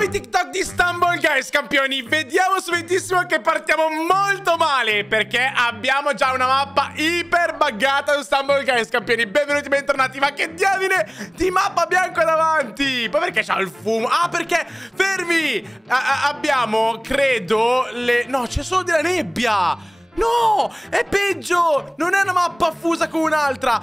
Nuovi TikTok di Stumble Guys, campioni Vediamo subitissimo che partiamo molto male Perché abbiamo già una mappa iper buggata su Stumble Guys, campioni Benvenuti, bentornati Ma che diamine di mappa bianco davanti! Poi perché c'ha il fumo? Ah, perché, fermi! A Abbiamo, credo, le... No, c'è solo della nebbia No, è peggio. Non è una mappa fusa con un'altra.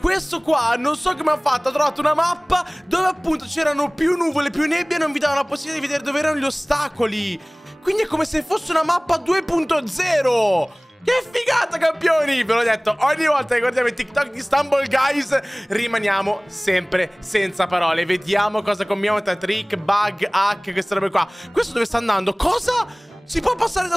Questo qua, non so come ha fatto Ha trovato una mappa dove appunto c'erano più nuvole, più nebbia E non vi dava la possibilità di vedere dove erano gli ostacoli. Quindi è come se fosse una mappa 2.0 che figata campioni! Ve l'ho detto Ogni volta che guardiamo i TikTok di Stumble Guys Rimaniamo sempre senza parole. Vediamo cosa combiniamo tra trick, bug, hack Queste robe qua. Questo dove sta andando? Cosa? Si può passare da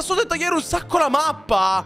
sotto e tagliare un sacco la mappa?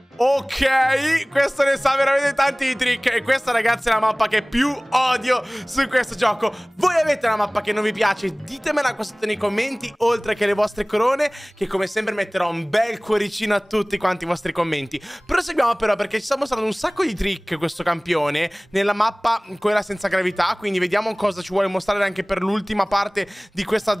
Ok, questo ne sa veramente tanti di trick E questa ragazzi è la mappa che più odio su questo gioco. Voi avete una mappa che non vi piace? Ditemela qua sotto nei commenti Oltre che le vostre corone Che come sempre metterò un bel cuoricino a tutti quanti i vostri commenti. Proseguiamo però perché ci sta mostrando un sacco di trick questo campione Nella mappa quella senza gravità Quindi vediamo cosa ci vuole mostrare anche per l'ultima parte di questa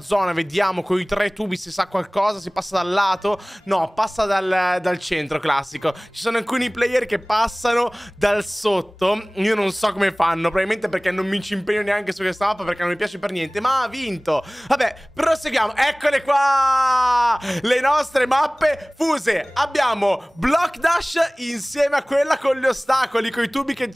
zona. Vediamo con i tre tubi si sa qualcosa Si passa dal lato? No, passa dal, dal centro classico ci sono alcuni player che passano dal sotto. Io non so come fanno. Probabilmente perché non mi ci impegno neanche su questa mappa. Perché non mi piace per niente. Ma ha vinto. Vabbè, proseguiamo. Eccole qua. Le nostre mappe fuse. Abbiamo Block Dash insieme a quella con gli ostacoli. Con i tubi che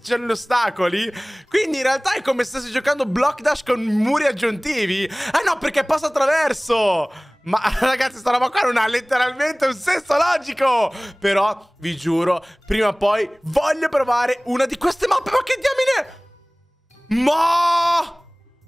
c'hanno gli ostacoli. Quindi in realtà è come se stessi giocando Block Dash con muri aggiuntivi. Ah no, perché passa attraverso. Ma ragazzi sta roba qua non ha letteralmente un senso logico. Però vi giuro Prima o poi voglio provare una di queste mappe. Ma che diamine? Ma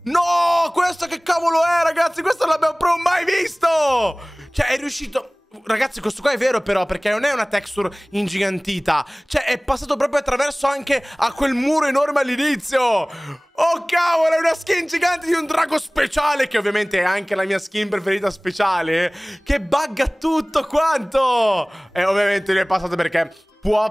No Questo che cavolo è ragazzi? Questo non l'abbiamo mai visto. Cioè è riuscito Ragazzi, questo qua è vero però, perché non è una texture ingigantita. Cioè, è passato proprio attraverso anche a quel muro enorme all'inizio. Oh, cavolo, è una skin gigante di un drago speciale, che ovviamente è anche la mia skin preferita speciale, che bugga tutto quanto. E ovviamente lui è passato perché può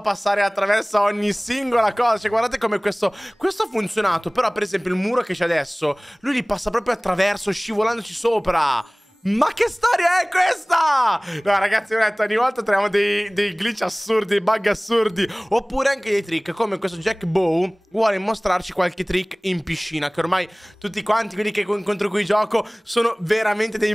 passare attraverso ogni singola cosa. Cioè, guardate come questo, questo ha funzionato. Però, per esempio, il muro che c'è adesso, lui li passa proprio attraverso, scivolandoci sopra. Ma che storia è questa? No ragazzi ho detto ogni volta troviamo dei, dei, glitch assurdi, dei bug assurdi Oppure anche dei trick come questo Jack Bow vuole mostrarci qualche trick in piscina Che ormai tutti quanti quelli che, contro cui gioco sono veramente dei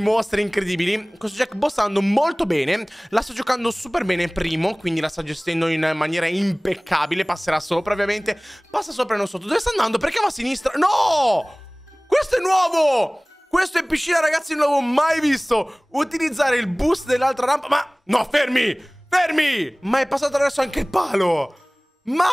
mostri incredibili Questo Jack Bow sta andando molto bene La sta giocando super bene primo Quindi la sta gestendo in maniera impeccabile Passerà sopra ovviamente Passa sopra e non sotto Dove sta andando? Perché va a sinistra? No! Questo è nuovo! Questo in piscina, ragazzi, non l'avevo mai visto. Utilizzare il boost dell'altra rampa. Ma... No, fermi! Fermi! Ma è passato attraverso anche il palo. Ma...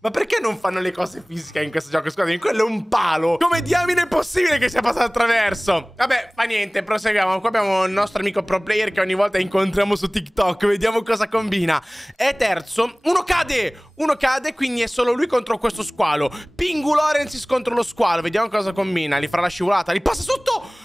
Ma perché non fanno le cose fisiche in questo gioco? Scusate, quello è un palo. Come diamine è possibile che sia passato attraverso? Vabbè, fa niente, proseguiamo. Qua abbiamo il nostro amico pro player che ogni volta incontriamo su TikTok. Vediamo cosa combina. E terzo, uno cade. Uno cade, quindi è solo lui contro questo squalo. Pingu Lorenzis contro lo squalo. Vediamo cosa combina. Gli farà la scivolata. Li passa sotto.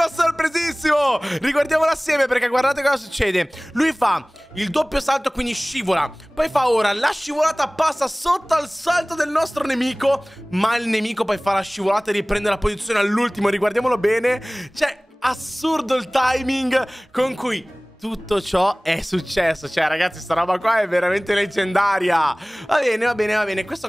Rimasto sorpresissimo! Riguardiamolo assieme perché guardate cosa succede. Lui fa il doppio salto quindi scivola. Poi fa ora la scivolata passa sotto al salto del nostro nemico Ma il nemico poi fa la scivolata e riprende la posizione all'ultimo Riguardiamolo bene. Cioè assurdo il timing con cui tutto ciò è successo. Cioè ragazzi sta roba qua è veramente leggendaria. Va bene va bene va bene. Questa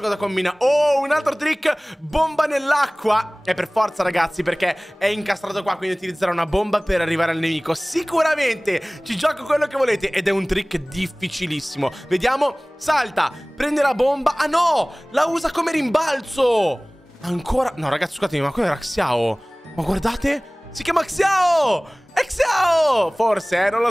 cosa combina. Oh un altro trick. Bomba nell'acqua. E per forza ragazzi perché è incastrato qua Quindi utilizzerà una bomba per arrivare al nemico. Sicuramente ci gioco quello che volete Ed è un trick difficilissimo. Vediamo. Salta. Prende la bomba. Ah no! La usa come rimbalzo. Ancora. No ragazzi scusatemi ma quello era Xiao. Ma guardate Si chiama Xiao Exao! Forse, eh, non lo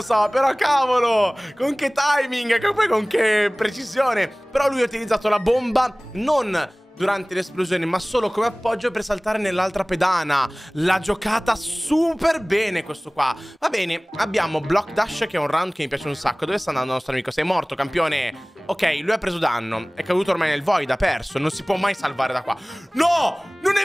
so, però cavolo! Con che timing, e poi con che precisione! Però lui ha utilizzato la bomba non durante l'esplosione, ma solo come appoggio per saltare nell'altra pedana. L'ha giocata super bene questo qua. Va bene, abbiamo Block Dash, che è un round che mi piace un sacco. Dove sta andando il nostro amico? Sei morto, campione? Ok, lui ha preso danno. È caduto ormai nel void, ha perso. Non si può mai salvare da qua. No! Non è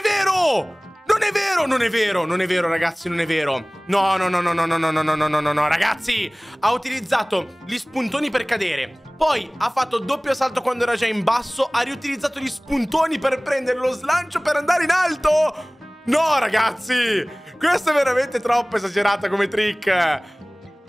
vero! Non è vero, non è vero, non è vero ragazzi, non è vero No, no, no, no, no, no, no, no, no, no, no, no, no Ragazzi, ha utilizzato gli spuntoni per cadere Poi ha fatto doppio salto quando era già in basso Ha riutilizzato gli spuntoni per prendere lo slancio per andare in alto No, ragazzi! Questo è veramente troppo esagerato come trick.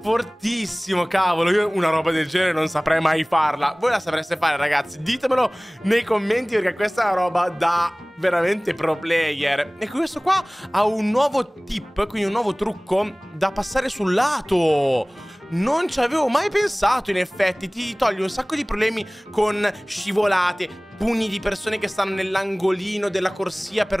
Fortissimo, cavolo. Io una roba del genere non saprei mai farla. Voi la sapreste fare, ragazzi? Ditemelo nei commenti perché questa è una roba da veramente pro player. E questo qua ha un nuovo tip, quindi un nuovo trucco da passare sul lato. Non ci avevo mai pensato, in effetti. Ti toglie un sacco di problemi con scivolate, pugni di persone che stanno nell'angolino della corsia per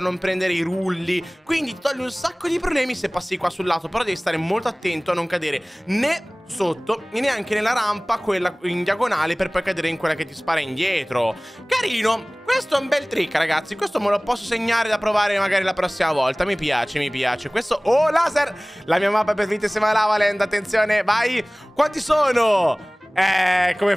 non prendere i rulli. Quindi ti toglie un sacco di problemi se passi qua sul lato. Però devi stare molto attento a non cadere né sotto e neanche nella rampa, quella in diagonale, per poi cadere in quella che ti spara indietro. Carino! Questo è un bel trick, ragazzi. Questo me lo posso segnare da provare magari la prossima volta. Mi piace, mi piace. Questo... Oh, laser! La mia mappa preferita se va Lavaland. Attenzione, vai! Quanti sono? Eh, come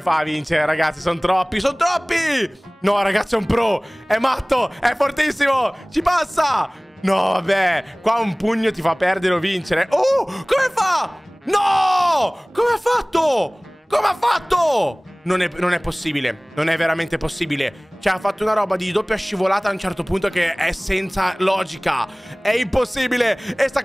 fa a vincere, ragazzi? Sono troppi, sono troppi! No, ragazzi, è un pro! È matto! È fortissimo! Ci passa! No, vabbè, qua un pugno ti fa perdere o vincere. Oh, come fa? No! Come ha fatto? Come ha fatto? Non è, non è, possibile, non è veramente possibile. Cioè, ha fatto una roba di doppia scivolata a un certo punto che è senza logica. È impossibile e sta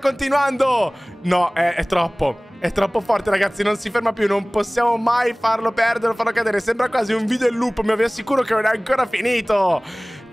continuando. No, è, è troppo. È troppo forte, ragazzi, non si ferma più, non possiamo mai farlo perdere farlo cadere. Sembra quasi un video in loop, ma vi assicuro che non è ancora finito.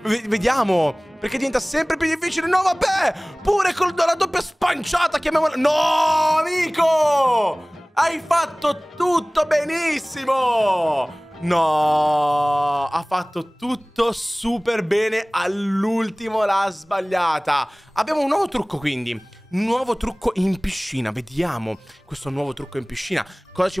V vediamo, perché diventa sempre più difficile. No, vabbè, pure con la doppia spanciata, chiamiamola... No, amico! Hai fatto tutto benissimo! No, ha fatto tutto super bene, all'ultimo l'ha sbagliata. Abbiamo un nuovo trucco quindi. Nuovo trucco in piscina, vediamo questo nuovo trucco in piscina. Cosa ci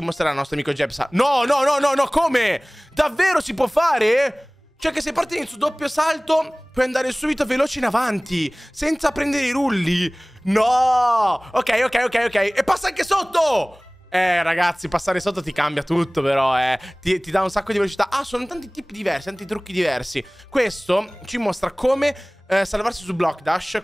mostrerà il nostro amico Jepsa? No, no, no, no, no, come? Davvero si può fare? Cioè che se parti in su doppio salto puoi andare subito veloce in avanti senza prendere i rulli. No! Ok, ok, ok, ok. E passa anche sotto! Eh, ragazzi, passare sotto ti cambia tutto, però, eh. Ti, ti, dà un sacco di velocità. Ah, sono tanti tipi diversi, tanti trucchi diversi. Questo ci mostra come eh, salvarsi su block dash,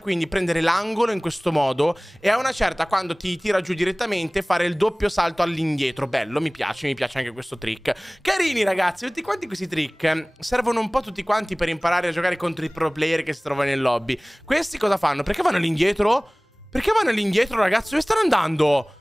quindi prendere l'angolo in questo modo e a una certa, quando ti tira giù direttamente, fare il doppio salto all'indietro. Bello, mi piace, mi piace anche questo trick. Carini, ragazzi, tutti quanti questi trick eh, servono un po' tutti quanti per imparare a giocare contro i pro player che si trovano nel lobby. Questi cosa fanno? Perché vanno all'indietro? Perché vanno all'indietro, ragazzi? Dove stanno andando?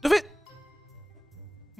Dove...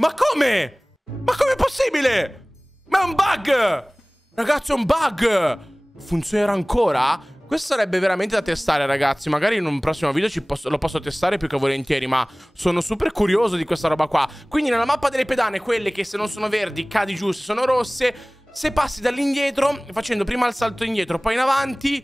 Ma come? Ma com'è possibile? Ma è un bug! Ragazzi, è un bug! Funzionerà ancora? Questo sarebbe veramente da testare, ragazzi. Magari in un prossimo video posso, lo posso testare più che volentieri, ma sono super curioso di questa roba qua. Quindi nella mappa delle pedane, quelle che se non sono verdi cadi giù, se sono rosse, se passi dall'indietro, facendo prima il salto indietro, poi in avanti,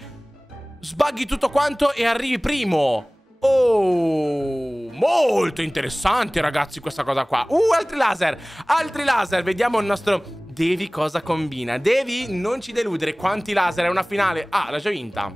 sbaghi tutto quanto e arrivi primo. Oh, molto interessante ragazzi questa cosa qua. Uh, altri laser, altri laser. Vediamo il nostro Devi cosa combina. Devi non ci deludere. Quanti laser? È una finale. Ah, l'ha già vinta.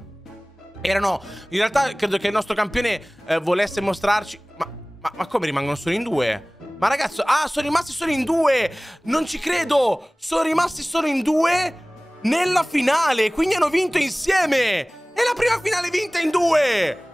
Erano, in realtà credo che il nostro campione eh, volesse mostrarci ma, ma, ma come rimangono? Solo in due? Ma ragazzo, ah, sono rimasti solo in due! Non ci credo! Sono rimasti solo in due Nella finale! Quindi hanno vinto insieme! È la prima finale vinta in due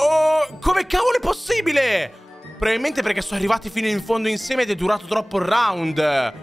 Oh, come cavolo è possibile? Probabilmente perché sono arrivati fino in fondo insieme ed è durato troppo il round.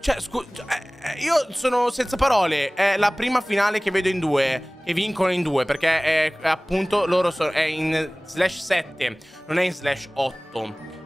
Cioè, scusa, eh, eh, io sono senza parole. È la prima finale che vedo in due. Che vincono in due. Perché è, appunto loro sono, è in slash 7. Non è in slash 8.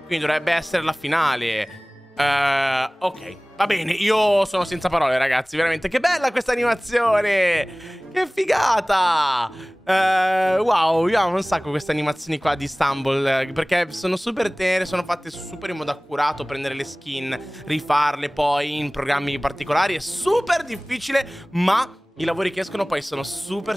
Quindi dovrebbe essere la finale. Uh, ok, va bene, io sono senza parole ragazzi, veramente che bella questa animazione! Che figata! Uh, wow, io amo un sacco queste animazioni qua di Istanbul Perché sono super tenere, sono fatte super in modo accurato Prendere le skin, rifarle poi in programmi particolari È super difficile, ma i lavori che escono poi sono super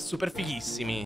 super fighissimi